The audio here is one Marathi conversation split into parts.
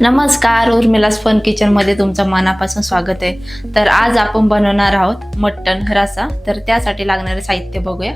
नमस्कार उर्मिलास फन किचनमध्ये तुमचं मनापासून स्वागत आहे. तर आज आपण बनवणार आहोत मटण रसा. तर त्यासाठी लागणारे साहित्य बघूया.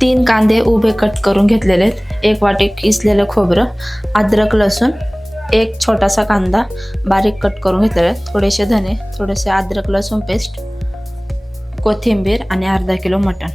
तीन कांदे उभे कट करून घेतलेले आहेत. एक वाटी किसलेलं खोबरं अद्रक लसूण एक छोटासा कांदा बारीक कट करून घेतलेला आहे थोडेसे धने थोडेसे अद्रक लसूण पेस्ट कोथिंबीर आणि अर्धा किलो मटण.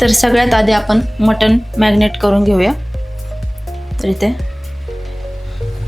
तर सगळ्यात आधी आपण मटण मॅग्नेट करून घेऊया. तर इथे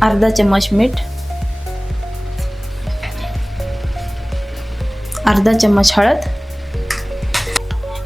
अर्धा चम्मच मीठ अर्धा चम्मच हळद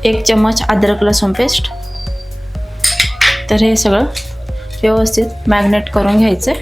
एक चम्मच अद्रक लसूण पेस्ट. तर हे सगळं व्यवस्थित मॅग्नेट करून घ्यायचं.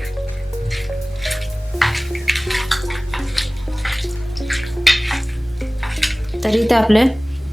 तरी ते आपले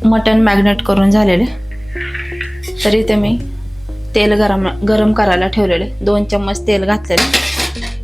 मटण मॅग्नेट करून झालेले. तरी ते मी तेल गरम गरम करायला ठेवलेले. दोन चम्मच तेल घातलेले.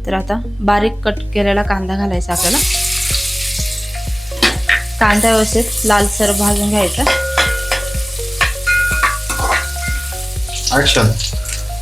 तर आता बारीक कट केलेला कांदा घालायचा आपल्याला. कांदा व्यवस्थित लालसर भाजून घ्यायचा.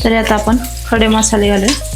तरी आता आपण खडे मसाले घालूया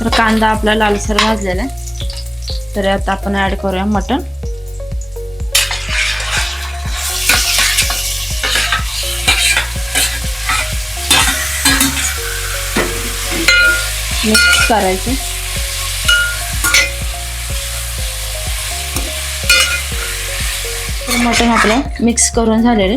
तर कांदा आपला लालसर भाजलेला आहे. तर आता आपण ॲड करूया मटण. मिक्स करायचं. तर मटण आपलं मिक्स करून झालेले.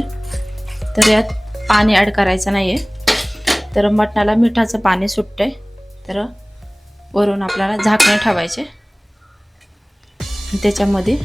तर यात पाणी ॲड करायचं नाही आहे तर मटणाला मिठाचं पाणी सुटतंय. तर वरून आपल्याला झाकणे ठेवायचे. त्याच्यामध्ये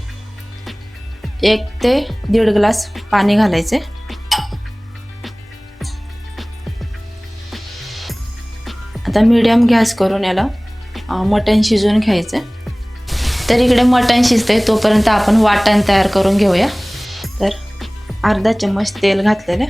एक ते दीड ग्लास पाणी घालायचे. आता मीडियम गॅस करून याला मटण शिजवून घ्यायचं. तर इकडे मटण शिजते तोपर्यंत आपण वाटण तयार करून घेऊया. तर अर्धा चम्मच तेल घातलेले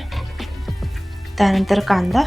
त्यानंतर कांदा.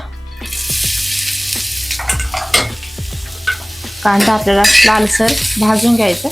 कांदा आपल्याला लालसर भाजून घ्यायचा.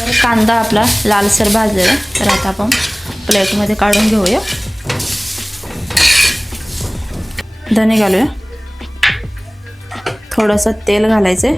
तर कांदा आपला लालसर भाजलेला आहे. तर आता आपण प्लेटमध्ये काढून घेऊया. धने घालूया. थोडंसं तेल घालायचं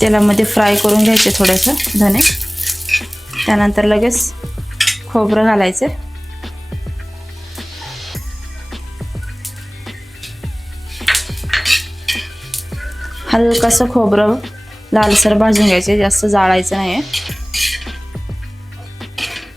तेलामध्ये फ्राय करून घ्यायचे थोडंसं धने. त्यानंतर लगेच खोबरं घालायचं हलकंसं खोबरं लालसर भाजून घ्यायचे जास्त जाळायचं नाही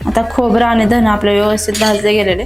आता खोबरं आणि धन आपले व्यवस्थित भाजले गेलेले.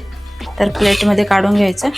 तर प्लेटमध्ये काढून घ्यायचं.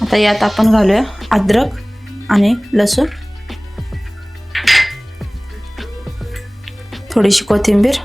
आता यात आपण घालूया अद्रक आणि लसूण. थोडीशी कोथिंबीर.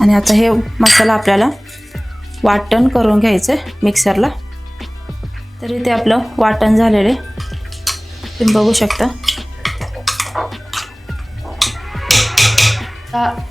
आणि आता हे मसाला आपल्याला वाटण करून घ्यायचं आहे मिक्सरला तरी ते आपलं वाटण झालेले. तुम्ही बघू शकता.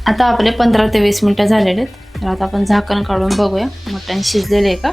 आता आपले पंधरा ते वीस मिनटं झालेले आहेत. तर आता आपण झाकण काढून बघूया. मटण शिजलेले आहे का?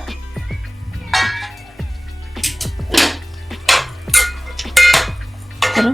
तर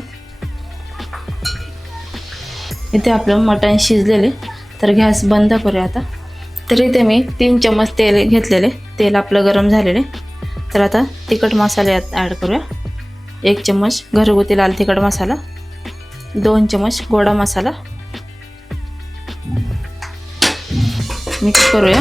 इथे आपलं मटण शिजलेले तर गॅस बंद करूया आता. तर इथे मी तीन चम्मच तेल घेतलेले तेल आपलं गरम झालेले तर आता तिखट मसाले ॲड करूया. एक चम्मच घरगुती लाल तिखट मसाला दोन चम्मच गोडा मसाला. मिक्स करूया.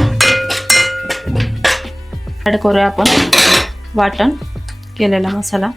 ॲड करूया आपण वाटण केलेला मसाला.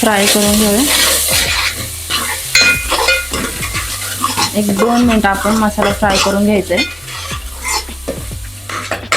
फ्राय करून घेऊया. एक दोन मिनटं आपण मसाला फ्राय करून घ्यायचा आहे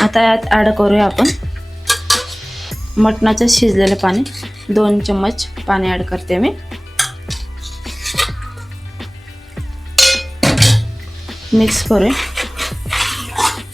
आता यात ॲड करूया आपण. मटणाचं शिजलेलं पाणी दोन चम्मच पाणी ॲड करते मी. मिक्स करूया.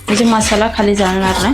म्हणजे मसाला खाली जाणार नाही.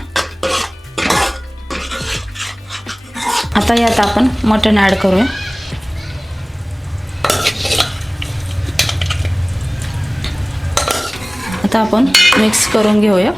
आता यात आपण मटण ॲड करूया. आता आपण मिक्स करून घेऊया.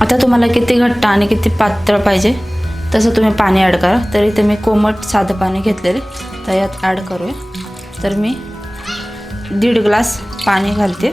आता तुम्हाला किती घट्ट आणि किती पातळ पाहिजे तसं तुम्ही पाणी ॲड करा. तर ते मी कोमट साधं पाणी घेतलेले तर यात ॲड करूया. तर मी दीड ग्लास पाणी घालते.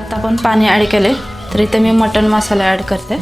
आता आपण पाणी ॲड केले तर इथे मी मटण मसाला ॲड करते.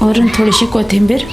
वरून थोडीशी कोथिंबीर।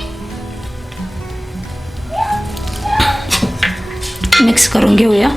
मिक्स करून घेऊया।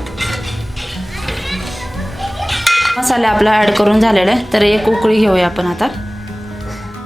मसाले आपला ॲड करून झालेला आहे तर एक उकळी घेऊया आपण आता.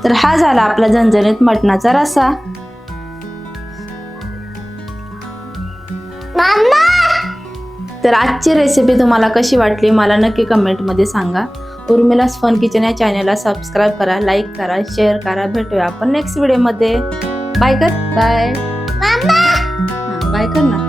तर हा झाला आपला झणझणीत मटणाचा रस्सा. तर आजची रेसिपी तुम्हाला कशी वाटली मला नक्की कमेंटमध्ये सांगा. उर्मिलास फन किचन या चॅनलला सबस्क्राईब करा लाईक करा शेअर करा. भेटूया आपण नेक्स्ट व्हिडिओमध्ये बाय कर. बाय बाय कर ना.